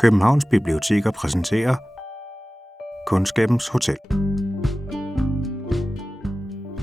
Københavns Biblioteker præsenterer Kundskabens Hotel.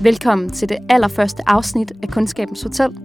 Velkommen til det allerførste afsnit af Kundskabens Hotel,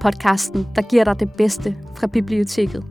podcasten, der giver dig det bedste fra biblioteket.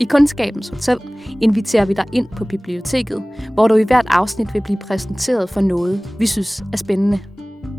I Kundskabens Hotel inviterer vi dig ind på biblioteket, hvor du i hvert afsnit vil blive præsenteret for noget, vi synes er spændende.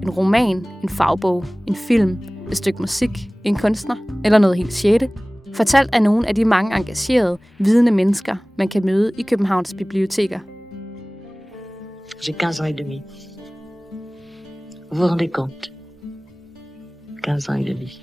En roman, en fagbog, en film, et stykke musik, en kunstner eller noget helt sjette – Fortalt af nogle af de mange engagerede, vidende mennesker, man kan møde i Københavns biblioteker. J'ai 15 ans et demi. Vous vous rendez compte 15 ans et demi.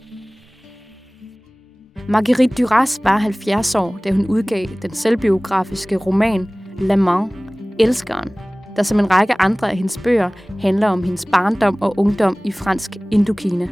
Marguerite Duras var 70 år, da hun udgav den selvbiografiske roman La Mans, Elskeren, der som en række andre af hendes bøger handler om hendes barndom og ungdom i fransk Indokina.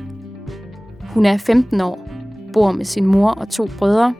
Hun er 15 år bor med sin mor og to brødre.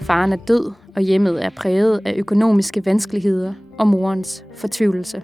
Faren er død, og hjemmet er præget af økonomiske vanskeligheder og morens fortvivlelse.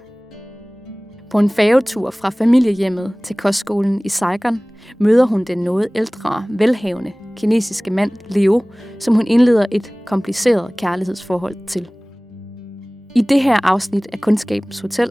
På en færgetur fra familiehjemmet til kostskolen i Saigon møder hun den noget ældre, velhavende kinesiske mand Leo, som hun indleder et kompliceret kærlighedsforhold til. I det her afsnit af Kundskabens Hotel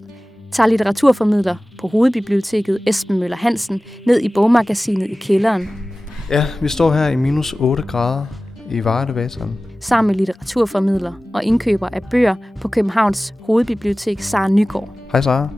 tager litteraturformidler på Hovedbiblioteket Esben Møller Hansen ned i bogmagasinet i kælderen Ja, vi står her i minus 8 grader i Varelevatoren. Sammen med litteraturformidler og indkøber af bøger på Københavns Hovedbibliotek Sara Nygaard. Hej Sara.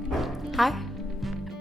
Hej.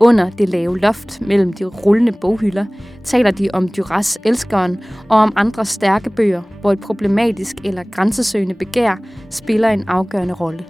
Under det lave loft mellem de rullende boghylder taler de om Duras Elskeren og om andre stærke bøger, hvor et problematisk eller grænsesøgende begær spiller en afgørende rolle.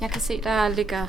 Jeg kan se, der ligger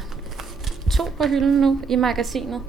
to på hylden nu i magasinet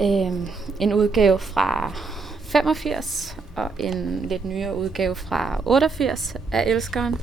øh, en udgave fra 85 og en lidt nyere udgave fra 88 af Elskeren.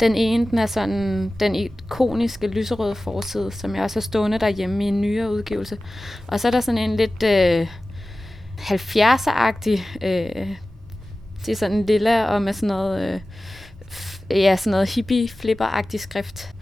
Den ene, den er sådan den ikoniske lyserøde forside, som jeg også har stående derhjemme i en nyere udgivelse. Og så er der sådan en lidt øh, 70'er-agtig, øh, det er sådan lilla og med sådan noget, øh, ja, sådan noget hippie-flipper-agtig skrift.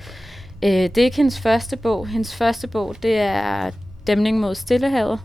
Øh, det er ikke hendes første bog. Hendes første bog, det er Dæmning mod Stillehavet,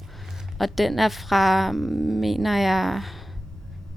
og den er fra, mener jeg,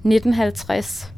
1950.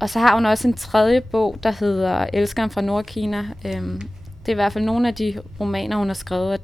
Og så har hun også en tredje bog, der hedder Elskeren fra Nordkina. Øhm, det er i hvert fald nogle af de romaner, hun har skrevet. At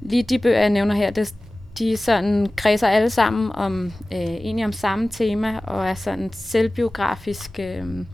lige de bøger, jeg nævner her, det, de sådan kredser alle sammen om øh, egentlig om samme tema, og er sådan selvbiografisk øh,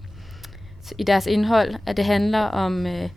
i deres indhold, at det handler om øh,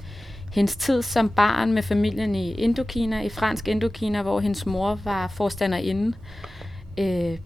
hendes tid som barn med familien i Indokina, i fransk Indokina, hvor hendes mor var forstanderinde øh,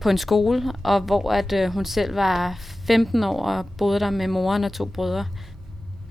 på en skole, og hvor at øh, hun selv var 15 år og boede der med moren og to brødre.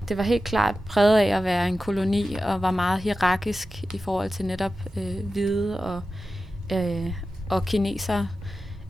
Det var helt klart præget af at være en koloni og var meget hierarkisk i forhold til netop øh, hvide og, øh, og kinesere.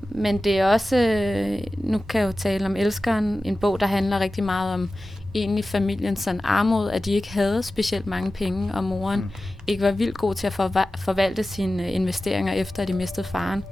Men det er også, øh, nu kan jeg jo tale om Elskeren, en bog, der handler rigtig meget om egentlig familien sådan armod, at de ikke havde specielt mange penge, og moren mm. ikke var vildt god til at forvalte sine øh, investeringer efter, at de mistede faren.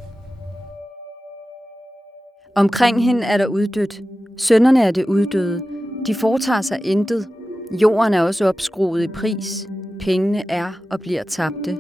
Omkring hende er der uddødt. Sønnerne er det uddøde. De foretager sig intet. Jorden er også opskruet i pris. Pengene er og bliver tabte.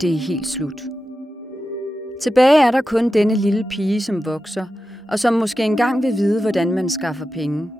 Det er helt slut. Tilbage er der kun denne lille pige, som vokser, og som måske engang vil vide, hvordan man skaffer penge.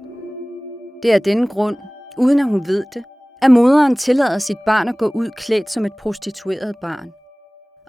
Det er denne grund, uden at hun ved det, at moderen tillader sit barn at gå ud klædt som et prostitueret barn.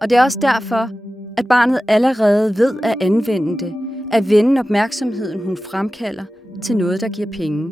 Og det er også derfor, at barnet allerede ved at anvende det, at vende opmærksomheden, hun fremkalder, til noget, der giver penge.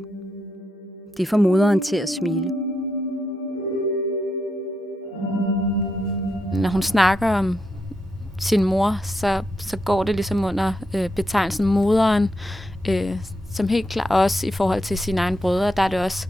Det får moderen til at smile. Når hun snakker om sin mor, så, så går det ligesom under øh, betegnelsen moderen, øh, som helt klart også i forhold til sine egne brødre, der er det også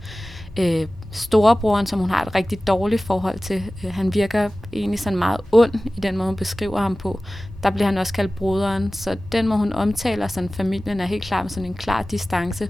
øh, storebroren, som hun har et rigtig dårligt forhold til. Øh, han virker egentlig sådan meget ond i den måde, hun beskriver ham på. Der bliver han også kaldt broderen, så den måde, hun omtaler sådan familien, er helt klart med sådan en klar distance.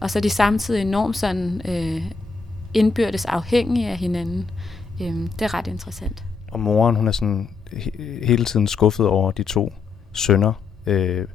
Og så er de samtidig enormt sådan øh, indbyrdes afhængige af hinanden. Øh, det er ret interessant. Og moren, hun er sådan he- hele tiden skuffet over de to sønner. Øh,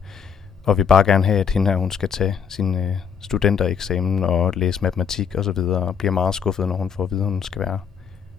og vil bare gerne have, at hende her, hun skal tage sin øh, studentereksamen og læse matematik og så videre, og bliver meget skuffet, når hun får at vide, at hun skal være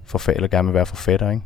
forfatter, eller gerne vil være forfatter, ikke?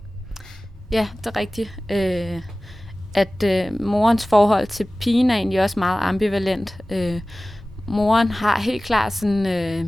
Ja, det er rigtigt. Øh, at øh, morens forhold til pigen er egentlig også meget ambivalent. Øh, moren har helt klart sådan, øh,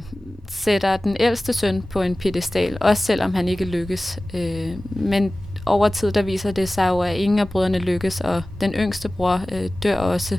sætter den ældste søn på en pedestal, også selvom han ikke lykkes. Øh, men over tid, der viser det sig jo, at ingen af brødrene lykkes, og den yngste bror øh, dør også.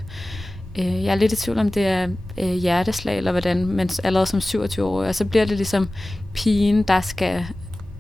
Øh, jeg er lidt i tvivl om, det er øh, hjerteslag eller hvordan, men allerede som 27 år, og så bliver det ligesom pigen, der skal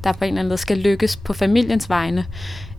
der på en eller anden måde skal lykkes på familiens vegne.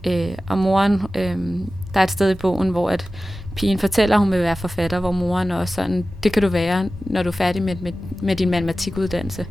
Øh, og moren, øh, der er et sted i bogen, hvor at pigen fortæller, at hun vil være forfatter, hvor moren også sådan, det kan du være, når du er færdig med, med, med din matematikuddannelse.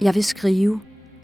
Jeg vil skrive.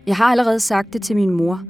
Jeg har allerede sagt det til min mor.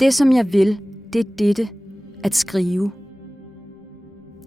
Det, som jeg vil, det er dette, at skrive.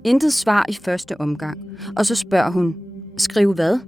Intet svar i første omgang, og så spørger hun, skrive hvad?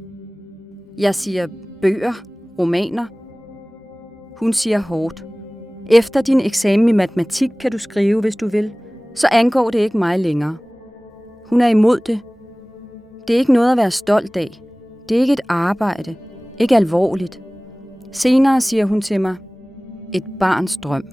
Jeg siger bøger, romaner. Hun siger hårdt, efter din eksamen i matematik kan du skrive, hvis du vil. Så angår det ikke mig længere. Hun er imod det. Det er ikke noget at være stolt af. Det er ikke et arbejde. Ikke alvorligt. Senere siger hun til mig, et barns drøm.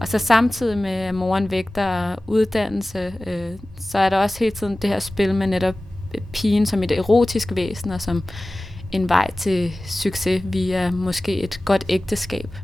Og så samtidig med, at moren vægter uddannelse, øh, så er der også hele tiden det her spil med netop øh, pigen som et erotisk væsen, og som en vej til succes via måske et godt ægteskab.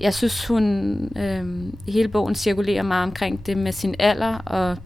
Jeg synes, hun øh, hele bogen cirkulerer meget omkring det med sin alder, og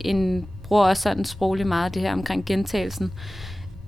en bruger også sådan sprogligt meget det her omkring gentagelsen.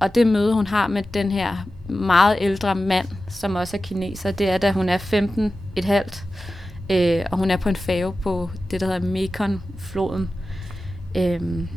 Og det møde, hun har med den her meget ældre mand, som også er kineser, det er, da hun er 15 et halvt, øh, og hun er på en fave på det, der hedder Mekong-floden. Øh,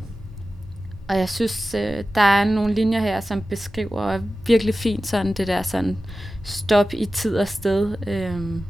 og jeg synes, øh, der er nogle linjer her, som beskriver virkelig fint sådan det der sådan stop i tid og sted, øh,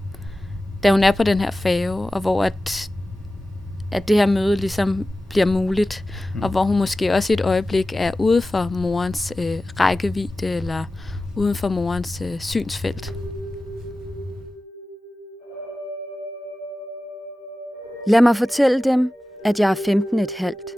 da hun er på den her fave, og hvor at, at det her møde ligesom bliver muligt, mm. og hvor hun måske også i et øjeblik er ude for morens øh, rækkevidde, eller uden for morens øh, synsfelt. Lad mig fortælle dem, at jeg er 15 et halvt.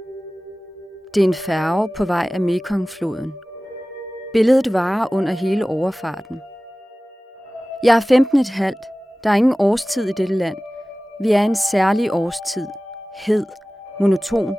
Det er en færge på vej af Mekongfloden. Billedet varer under hele overfarten. Jeg er 15 et halvt. Der er ingen årstid i dette land. Vi er en særlig årstid. Hed. Monoton.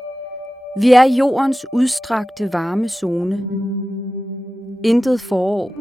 Vi er jordens udstrakte varme zone. Intet forår.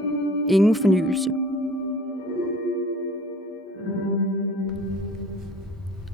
Ingen fornyelse.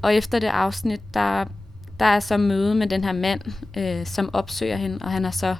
Og efter det afsnit, der der er så møde med den her mand, øh, som opsøger hende, og han har så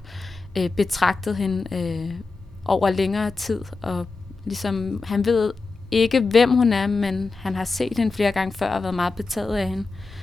øh, betragtet hende øh, over længere tid, og ligesom, han ved ikke, hvem hun er, men han har set hende flere gange før og været meget betaget af hende. Øh,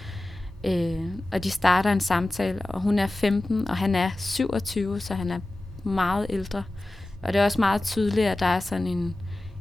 Øh, og de starter en samtale, og hun er 15, og han er 27, så han er meget ældre. Og det er også meget tydeligt, at der er sådan en,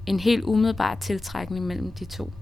en helt umiddelbar tiltrækning mellem de to.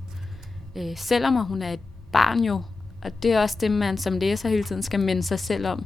Øh, selvom hun er et barn jo, og det er også det, man som læser hele tiden skal minde sig selv om,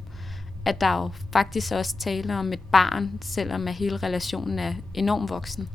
at der jo faktisk også taler om et barn, selvom at hele relationen er enormt voksen.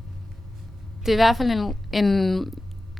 Det er i hvert fald en, en,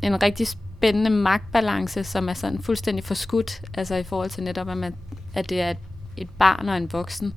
en rigtig spændende magtbalance, som er sådan fuldstændig forskudt, altså i forhold til netop, at, man, at det er et, et barn og en voksen.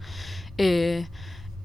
Øh,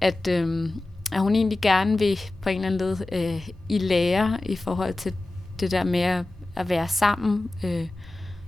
at, øh, at hun egentlig gerne vil på en eller anden led øh, i lære i forhold til det der med at, at være sammen, øh,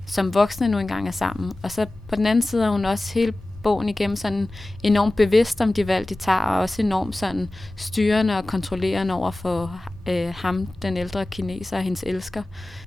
som voksne nu engang er sammen. Og så på den anden side er hun også hele bogen igennem sådan enormt bevidst om de valg, de tager, og også enormt sådan styrende og kontrollerende over for øh, ham, den ældre kineser og hendes elsker.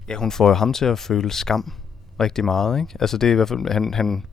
Ja, hun får jo ham til at føle skam rigtig meget, ikke? Altså det er i hvert fald, han, han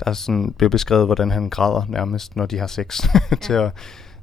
der er sådan, bliver beskrevet, hvordan han græder nærmest, når de har sex, ja. til, at,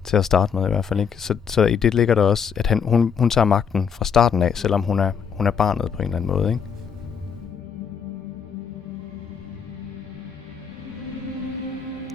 til at starte med i hvert fald, ikke? Så, så i det ligger der også, at han, hun, hun tager magten fra starten af, selvom hun er, hun er barnet på en eller anden måde, ikke?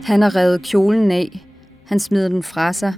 Han har revet kjolen af. Han smider den fra sig.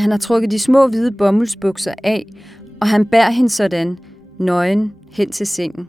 Han har trukket de små hvide bomuldsbukser af, og han bærer hende sådan, nøgen, hen til sengen.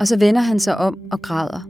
Og så vender han sig om og græder.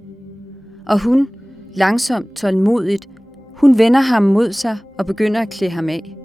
Og hun, langsomt, tålmodigt, hun vender ham mod sig og begynder at klæde ham af.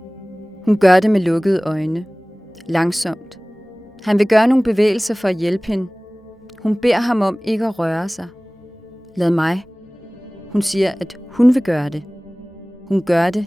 Hun gør det med lukkede øjne. Langsomt. Han vil gøre nogle bevægelser for at hjælpe hende. Hun beder ham om ikke at røre sig. Lad mig. Hun siger, at hun vil gøre det. Hun gør det.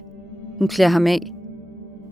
Hun klæder ham af.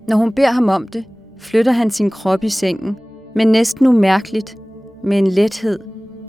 Når hun beder ham om det, flytter han sin krop i sengen, men næsten umærkeligt, med en lethed,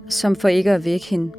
som for ikke at vække hende.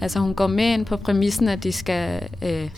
Altså hun går med ind på præmissen, at de skal øh,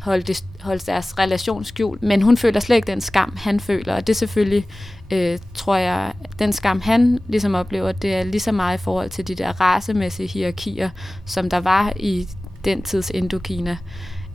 holde, det, holde deres relation skjult, men hun føler slet ikke den skam, han føler, og det er selvfølgelig, øh, tror jeg, den skam, han ligesom oplever, det er lige så meget i forhold til de der racemæssige hierarkier, som der var i den tids Indokina,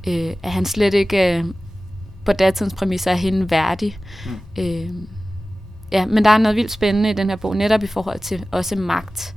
øh, at han slet ikke øh, på datidens præmisser er hende værdig. Mm. Øh, ja, men der er noget vildt spændende i den her bog, netop i forhold til også magt,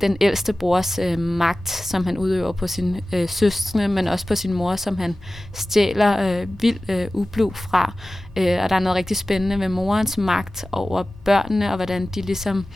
den ældste brors øh, magt, som han udøver på sin øh, søstre, men også på sin mor, som han stjæler øh, vild øh, ublu fra. Øh, og der er noget rigtig spændende ved morens magt over børnene, og hvordan de ligesom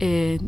øh,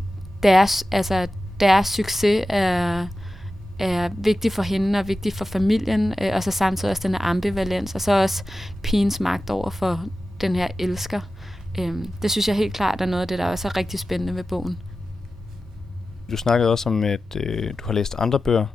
deres, altså, deres succes er, er vigtig for hende og vigtig for familien, øh, og så samtidig også den her ambivalens, og så også pigens magt over for den her elsker. Øh, det synes jeg helt klart er noget af det, der også er rigtig spændende ved bogen. Du snakkede også om, at øh, du har læst andre bøger,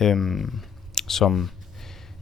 øh, som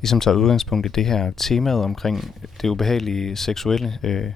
ligesom tager udgangspunkt i det her temaet omkring det ubehagelige seksuelle. Øh,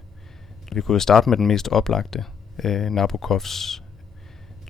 vi kunne jo starte med den mest oplagte, øh, Nabokovs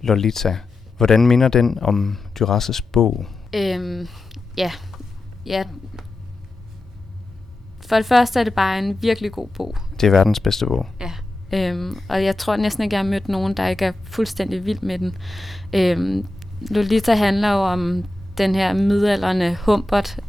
Lolita. Hvordan minder den om Duras' bog? Øhm, ja. ja. For det første er det bare en virkelig god bog. Det er verdens bedste bog. Ja. Øhm, og jeg tror næsten ikke, jeg har mødt nogen, der ikke er fuldstændig vild med den. Øhm, Lolita handler jo om den her midalderne Humbert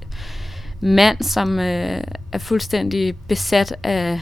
mand, som øh, er fuldstændig besat af,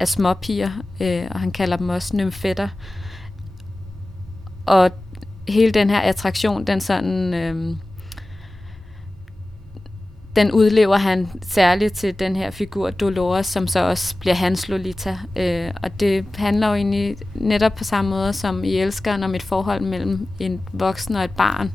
af småpiger, øh, og han kalder dem også nymfetter. Og hele den her attraktion, den sådan... Øh, den udlever han særligt til den her figur Dolores, som så også bliver hans Lolita. Øh, og det handler jo egentlig netop på samme måde som i Elskeren om et forhold mellem en voksen og et barn.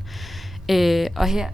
Øh, og her,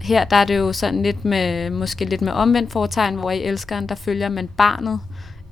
her der er det jo sådan lidt med, måske lidt med omvendt foretegn, hvor i Elskeren, der følger man barnet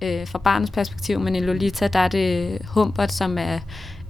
øh, fra barnets perspektiv, men i Lolita, der er det Humbert, som er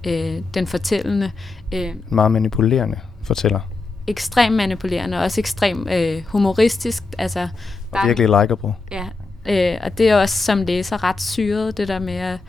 øh, den fortællende. Øh, Meget manipulerende fortæller ekstremt manipulerende, og også ekstremt øh, humoristisk. Altså, og virkelig likeable. Ja, øh, og det er også som læser ret syret, det der med at,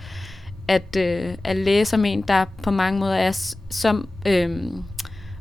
at, øh, at læse om en, der på mange måder er som øh,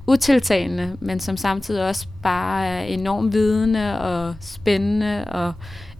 utiltalende, men som samtidig også bare er enormt vidende og spændende og,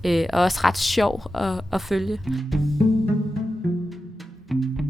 øh, og også ret sjov at, at følge.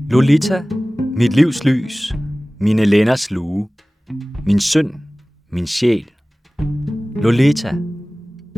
Lolita, mit livs lys, mine lænders lue, min søn, min sjæl. Lolita.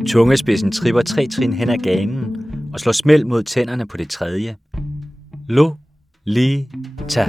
Tungespidsen tripper tre trin hen ad ganen og slår smæld mod tænderne på det tredje. Lo-li-ta.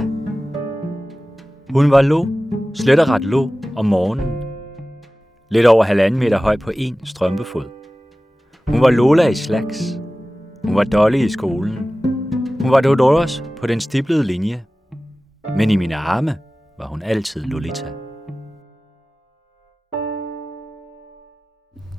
Hun var lo, slet og ret lo om morgenen. Lidt over halvanden meter høj på en strømpefod. Hun var Lola i slags. Hun var Dolly i skolen. Hun var Dodoros på den stiplede linje. Men i mine arme var hun altid Lolita.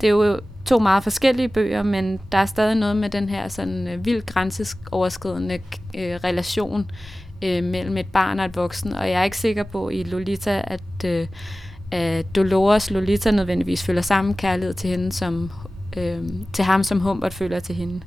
Det er jo to meget forskellige bøger, men der er stadig noget med den her sådan vild vildt grænseoverskridende øh, relation øh, mellem et barn og et voksen, og jeg er ikke sikker på i Lolita, at, øh, at Dolores Lolita nødvendigvis føler samme kærlighed til hende, som øh, til ham, som Humbert føler til hende.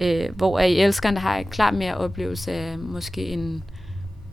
Øh, hvor i Elskeren, der har jeg klart mere oplevelse af måske en,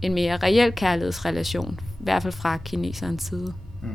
en mere reel kærlighedsrelation, i hvert fald fra kinesernes side. Mm.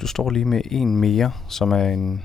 Du står lige med en mere, som er en,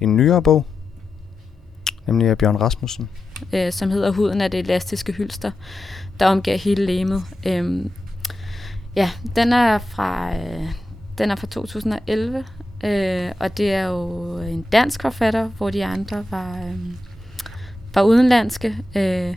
en nyere bog, nemlig af Bjørn Rasmussen. Øh, som hedder Huden af det elastiske hylster, der omgiver hele lemet. Øh, ja, den er fra, øh, den er fra 2011, øh, og det er jo en dansk forfatter, hvor de andre var, øh, var udenlandske. Øh,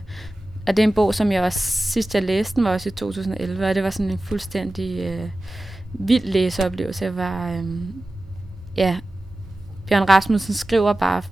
og det er en bog, som jeg også, sidst jeg læste den, var også i 2011, og det var sådan en fuldstændig... Øh, vild læseoplevelse. Jeg var, øh, ja, Bjørn Rasmussen skriver bare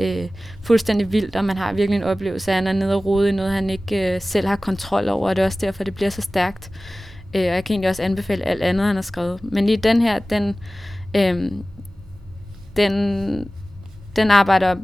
øh, fuldstændig vildt, og man har virkelig en oplevelse af, at han er nede og rode i noget, han ikke øh, selv har kontrol over, og det er også derfor, det bliver så stærkt. Øh, og jeg kan egentlig også anbefale alt andet, han har skrevet. Men lige den her, den, øh, den, den arbejder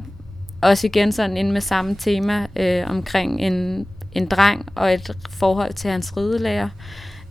også igen sådan ind med samme tema øh, omkring en, en dreng og et forhold til hans ridelærer.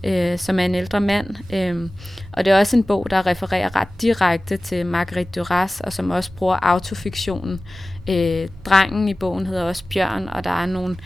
øh, som er en ældre mand. Øh, og det er også en bog, der refererer ret direkte til Marguerite Duras, og som også bruger autofiktionen. Øh, drengen i bogen hedder også Bjørn, og der er nogle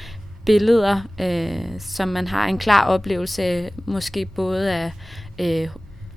billeder, øh, som man har en klar oplevelse af, måske både af øh,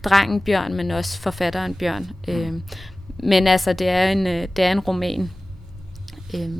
drengen Bjørn, men også forfatteren Bjørn. Øh, men altså, det er en, øh, det er en roman. Øh,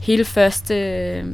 hele første,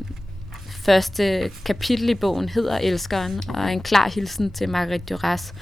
første kapitel i bogen hedder Elskeren, og er en klar hilsen til Marguerite Duras.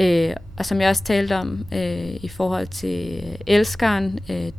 Øh, og som jeg også talte om øh, i forhold til Elskeren, øh,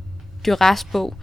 Duras bog,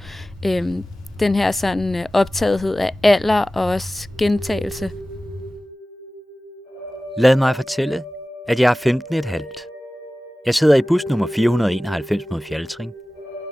øh, den her sådan øh, optagethed af alder og også gentagelse. Lad mig fortælle, at jeg er 15 et halvt. Jeg sidder i bus nummer 491 mod Fjaltring.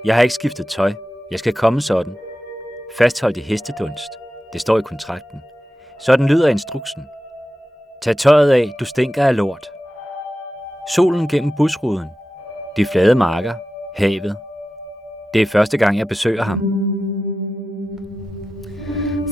Jeg har ikke skiftet tøj. Jeg skal komme sådan. Fastholdt i hestedunst. Det står i kontrakten. Sådan lyder instruksen. Tag tøjet af, du stinker af lort. Solen gennem busruden. De flade marker. Havet. Det er første gang, jeg besøger ham.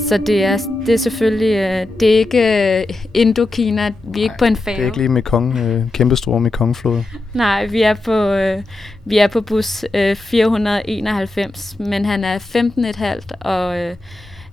Så det er, det er selvfølgelig, øh, det er ikke øh, Indokina, vi er ikke på en færge. Det er ikke lige Mekong, øh, kæmpestore Mekongflod. Nej, vi er på, øh, vi er på bus øh, 491, men han er 15,5 og øh,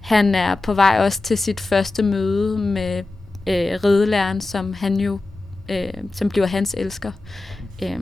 han er på vej også til sit første møde med øh, ridelæreren, som han jo, øh, som bliver hans elsker. Øh,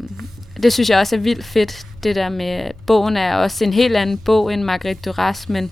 det synes jeg også er vildt fedt, det der med, bogen er også en helt anden bog end Marguerite Duras, men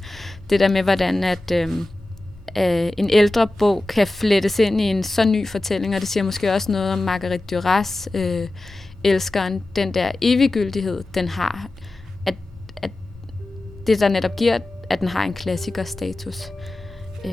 det der med, hvordan at, øh, øh, en ældre bog kan flettes ind i en så ny fortælling, og det siger måske også noget om Marguerite Duras, øh, elskeren, den der eviggyldighed, den har. At, at det, der netop giver, at den har en klassikerstatus. Øh,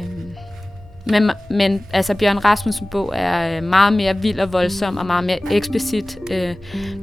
men, men altså Bjørn Rasmussen bog er øh, meget mere vild og voldsom og meget mere eksplicit, øh,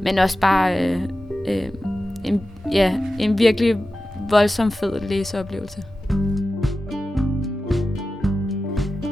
men også bare øh, øh, en, ja, en virkelig voldsom fed læseoplevelse.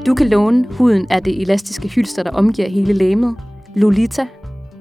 Du kan låne Huden af det elastiske hylster, der omgiver hele læmet, Lolita,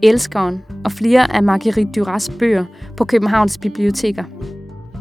Elskeren og flere af Marguerite Duras bøger på Københavns biblioteker.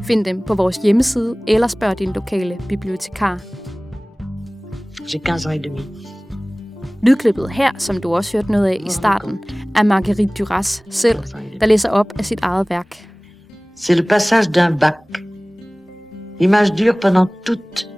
Find dem på vores hjemmeside eller spørg din lokale bibliotekar. J'ai 15 ans et demi. Lydklippet her, som du også hørte noget af i starten, er Marguerite Duras selv, der læser op af sit eget værk. C'est le passage d'un bac. L'image dure pendant toute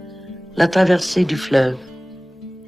la traversée du fleuve.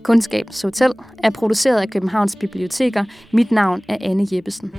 Kundskabs Hotel er produceret af Københavns Biblioteker. Mit navn er Anne Jeppesen.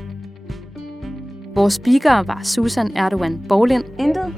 Vores speaker var Susan Erdogan Borlind Intet.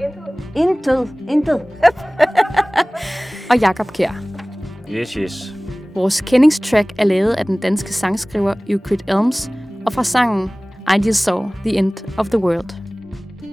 Intet. Intet. og Jakob Kjær. Yes, yes. Vores kendingstrack er lavet af den danske sangskriver Euclid Elms, og fra sangen I Just Saw the End of the World.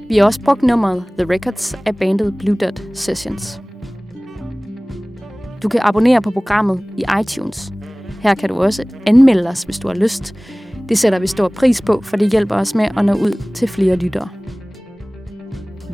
Vi har også brugt nummeret The Records af bandet Blue Dot Sessions. Du kan abonnere på programmet i iTunes. Her kan du også anmelde os, hvis du har lyst. Det sætter vi stor pris på, for det hjælper os med at nå ud til flere lyttere.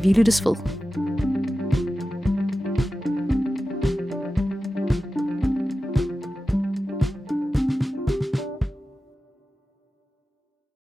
Vi lyttes ved.